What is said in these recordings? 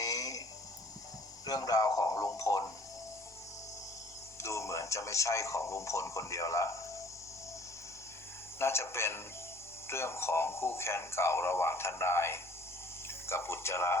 นี้ เรื่องราวของลุงพล ดูเหมือนจะไม่ใช่ของลุงพลคนเดียวละ น่าจะเป็นเรื่องของคู่แค้นเก่าระหว่างทนาย กับอุจจาระ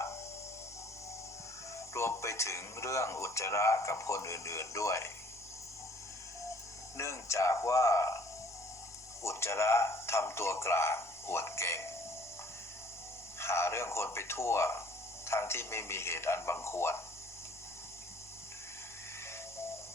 รวมไปถึงเรื่องอุจจาระกับคนอื่นๆด้วย เนื่องจากว่าอุจจาระทำตัวกลางอวดเก่ง หาเรื่องคนไปทั่ว ทั้งที่ไม่มีเหตุอันบังควร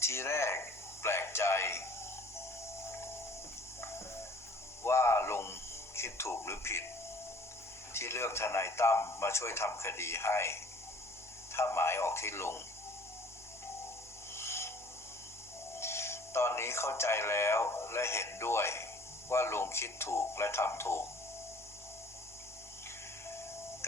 ทีแรกแปลกใจ ว่าลุงคิดถูกหรือผิด ที่เลือกทนายตั้มมาช่วยทำคดีให้ ถ้าหมายออกที่ลุง ตอนนี้เข้าใจแล้วและเห็นด้วยว่าลุงคิดถูกและทำถูก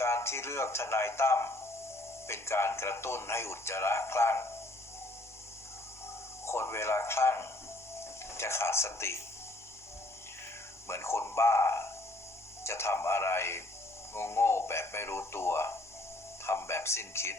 การที่เลือกทนายตั้มเป็นการกระตุ้นให้อุจจาระคลั่ง คนเวลาคลั่งจะขาดสติ เหมือนคนบ้า จะทำอะไรโง่ๆแบบไม่รู้ตัวทำแบบสิ้นคิด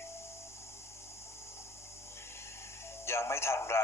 ยังไม่ทันไร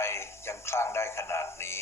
ยังคลั่งได้ขนาดนี้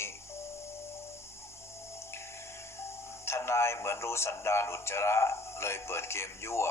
ทนายเหมือนรู้สันดานอุจจาระ เลยเปิดเกมยั่ว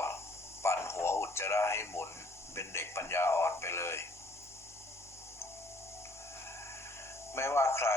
ปั่นหัวอุจจาระให้หมุน เป็นเด็กปัญญาอ่อนไปเลย ไม่ว่าใคร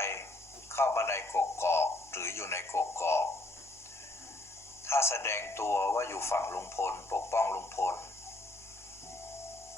เข้ามาในกกอกหรืออยู่ในกกอก ถ้าแสดงตัวว่าอยู่ฝั่งลุงพลปกป้องลุงพล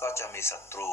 ก็จะมีศัตรู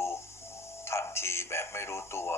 ทันทีแบบไม่รู้ตัว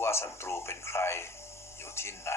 ว่าศัตรูเป็นใครอยู่ที่ไหน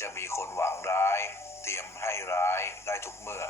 จะมีคนหวังร้าย ตรียมให้ร้ายได้ทุกเมื่อ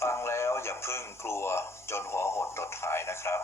ฟังแล้วอย่าพึ่งกลัวจนหัวหดตดหายนะครับ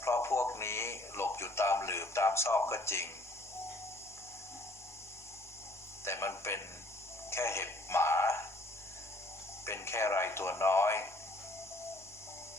เพราะพวกนี้หลบอยู่ตามหลืบตามซอกก็จริง แต่มันเป็นแค่เห็บหมา เป็นแค่ไรตัวน้อย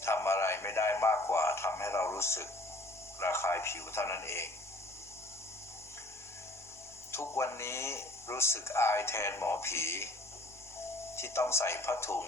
ทำอะไรไม่ได้มากกว่าทำให้เรารู้สึกระคายผิวเท่านั้นเอง ทุกวันนี้รู้สึกอายแทนหมอผี ที่ต้องใส่ผ้าถุง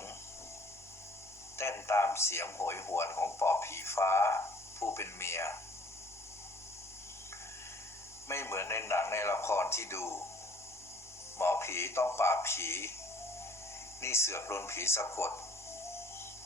เต้นตามเสียงโหยหวนของปอบผีฟ้าผู้เป็นเมีย ไม่เหมือนในหนังในละครที่ดู หมอผีต้องปราบผี นี่เสือกโดนผีสะกด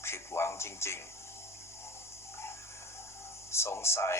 ผิดหวังจริงๆ สงสัย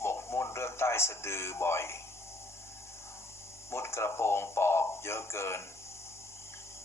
หมกมุ่นเรื่องใต้สะดือบ่อย มุดกระโปรงปอบเยอะเกิน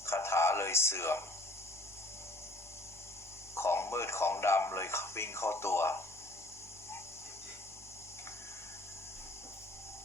คาถาเลยเสื่อม ของมืดของดำเลยวิ่งเข้าตัว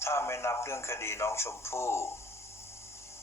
ถ้าไม่นับเรื่องคดีน้องชมพู่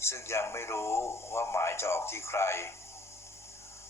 ซึ่งยังไม่รู้ว่าหมายจะออกที่ใคร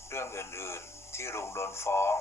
เรื่องอื่นๆที่ลุงโดนฟ้อง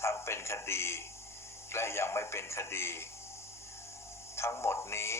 ทั้งเป็นคดี และยังไม่เป็นคดี ทั้งหมดนี้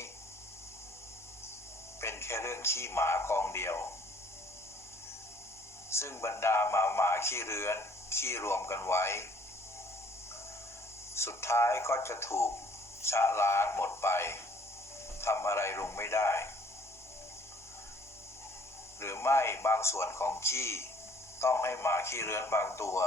เป็นแค่เรื่องขี้หมากองเดียว ซึ่งบรรดาหมาหมาขี้เรือนขี้รวมกันไว้ สุดท้ายก็จะถูกชะล้างหมดไปทำอะไรลงไม่ได้ หรือไม่บางส่วนของขี้ต้องให้หมาขี้เรือนบางตัว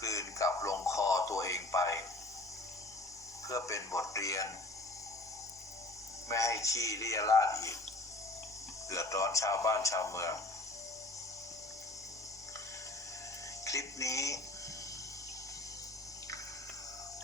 กลืนกลับลงคอตัวเองไป เพื่อเป็นบทเรียน ไม่ให้ขี้เรียราดอีกเดือดร้อนชาวบ้านชาวเมือง คลิปนี้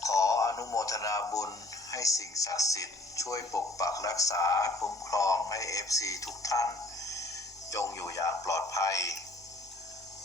ขออนุโมทนาบุญให้สิ่งศักดิ์สิทธิ์ช่วยปกปักรักษาคุ้มครองให้ FC ทุกท่าน จงอยู่อย่างปลอดภัย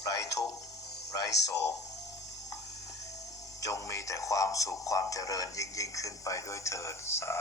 ไร้ทุกข์ ไร้โศก จงมีแต่ความสุขความเจริญยิ่งยิ่งขึ้นไปด้วยเถิด สา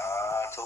ธุ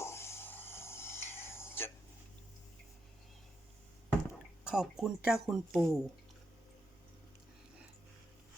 อบคุณเจ้าคุณปู่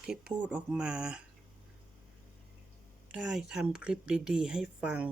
ที่พูดออกมา ได้ทำคลิปดีๆ ให้ฟัง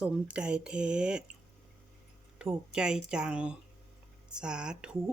สมใจเท ถูกใจจัง สาธุ